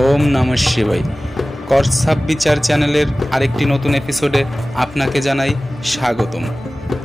ওম নমঃ শিবাই করসাব বিচার চ্যানেলের আরেকটি নতুন এপিসোডে আপনাকে জানাই স্বাগতম।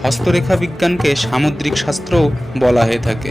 হস্তরেখা বিজ্ঞানকে সামুদ্রিক শাস্ত্রও বলা হয়ে থাকে।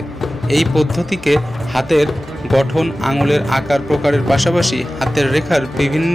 এই পদ্ধতিকে হাতের গঠন, আঙুলের আকার প্রকারের পাশাপাশি হাতের রেখার বিভিন্ন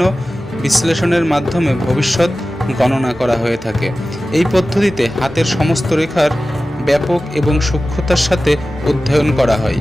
বিশ্লেষণের মাধ্যমে ভবিষ্যৎ গণনা করা হয়ে থাকে। এই পদ্ধতিতে হাতের সমস্ত রেখার ব্যাপক এবং সূক্ষ্মতার সাথে অধ্যয়ন করা হয়।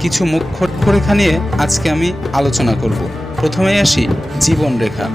কিছু মুখ্য রেখা নিয়ে আজকে আমি আলোচনা করব। প্রথমেই আসি জীবন রেখা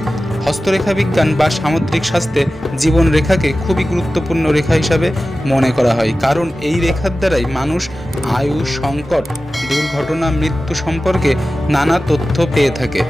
হস্তরেখা বিজ্ঞান বা সামুদ্রিক স্বাস্থ্যে জীবন রেখাকে খুবই গুরুত্বপূর্ণ রেখা হিসাবে মনে করা হয়। কারণ এই রেখার দ্বারাই মানুষ আয়ু, সংকট, দুর্ঘটনা, মৃত্যু সম্পর্কে নানা তথ্য পেয়ে থাকে।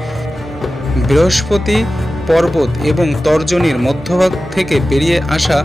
বৃহস্পতি পর্বত এবং তর্জনীর মধ্যভাগ থেকে বেরিয়ে আসা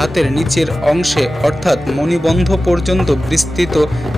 হাতের নিচের অংশে, অর্থাৎ মণিবন্ধ পর্যন্ত বিস্তৃত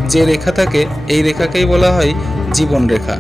যে রেখা থাকে এই রেখাকেই বলা হয় জীবন রেখা।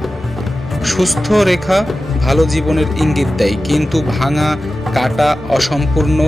সুস্থ রেখা ভালো জীবনের ইঙ্গিত দেয়, কিন্তু ভাঙা, কাটা, অসম্পূর্ণ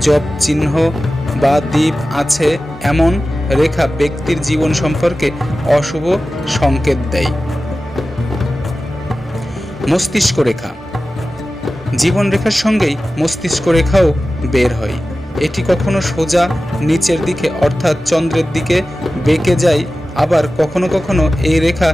জব চিহ্ন বা দ্বীপ আছে এমন রেখা ব্যক্তির জীবন সম্পর্কে অশুভ সংকেত দেয়। মস্তিষ্ক রেখা। জীবন রেখার সঙ্গেই মস্তিষ্ক রেখাও বের হয়। এটি কখনো সোজা নিচের দিকে অর্থাৎ চন্দ্রের দিকে বেঁকে যায়, আবার কখনো কখনো এই রেখা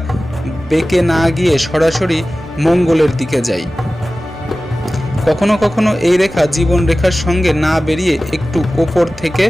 বেঁকে না গিয়ে সরাসরি মঙ্গলের দিকে যায়। কখনো কখনো এই রেখা জীবন রেখার সঙ্গে না বেরিয়ে একটু ওপর থেকে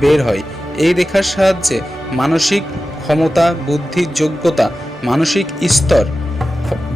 বের হয়। এই রেখার সাহায্যে মানসিক ক্ষমতা, বুদ্ধি, যোগ্যতা, মানসিক স্তর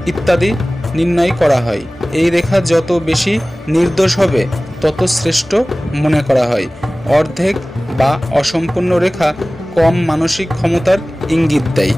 ইত্যাদি নির্ণয় করা হয়। এই রেখা যত বেশি নির্দোষ হবে তত শ্রেষ্ঠ মনে করা হয়। অর্ধেক বা অসম্পূর্ণ রেখা কম মানসিক ক্ষমতার ইঙ্গিত দেয়।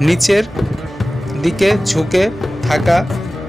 নিচের দিকে ঝুঁকে থাকা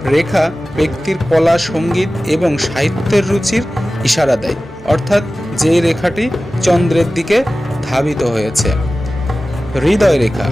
রেখা ব্যক্তির কলা, সংগীত এবং সাহিত্যের রুচির ইশারা দেয়। অর্থাৎ যে রেখাটি চন্দ্রের দিকে ধাবিত হয়েছে। হৃদয় রেখা।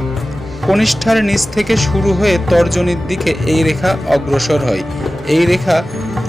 কনিষ্ঠার নিচ থেকে শুরু হয়ে তর্জনীর দিকে এই রেখা অগ্রসর হয়। এই রেখা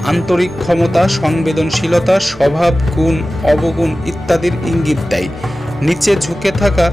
আন্তরিক ক্ষমতা, সংবেদনশীলতা, স্বভাব, গুণ, অবগুণ ইত্যাদির ইঙ্গিত দেয়। নিচে ঝুঁকে থাকা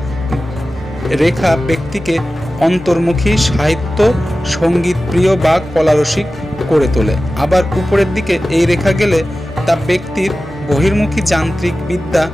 রেখা ব্যক্তিকে অন্তর্মুখী, সাহিত্য সংগীত প্রিয় বা কলারসিক করে তোলে। আবার উপরের দিকে এই রেখা গেলে তা ব্যক্তির বহির্মুখী যান্ত্রিক বিদ্যা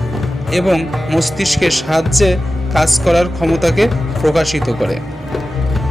এবং মস্তিষ্কের সাহায্যে কাজ করার ক্ষমতাকে প্রকাশিত করে।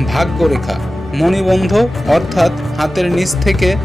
ভাগ্যরেখা, মণিবন্ধ অর্থাৎ হাতের নিচ থেকে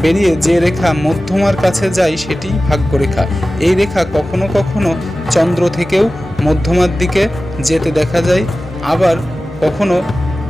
বেরিয়ে যে রেখা মধ্যমার কাছে যায় সেটি ভাগ্যরেখা। এই রেখা কখনো কখনো চন্দ্র থেকেও মধ্যমার দিকে যেতে দেখা যায়, আবার কখনো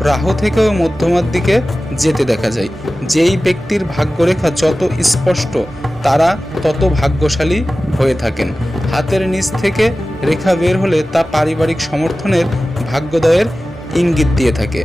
রাহু থেকেও মধ্যমার দিকে যেতে দেখা যায়। যেই ব্যক্তির ভাগ্যরেখা যত স্পষ্ট, তারা তত ভাগ্যশালী হয়ে থাকেন। হাতের নিচ থেকে রেখা বের হলে তা পারিবারিক সমর্থনের ভাগ্যদয়ের ইঙ্গিত দিয়ে থাকে।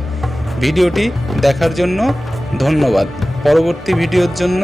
ভিডিওটি দেখার জন্য ধন্যবাদ। পরবর্তী ভিডিওর জন্য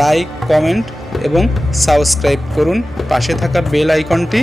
লাইক, কমেন্ট এবং সাবস্ক্রাইব করুন। পাশে থাকা বেল আইকনটি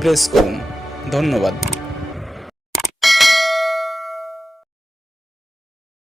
প্রেস করুন। ধন্যবাদ।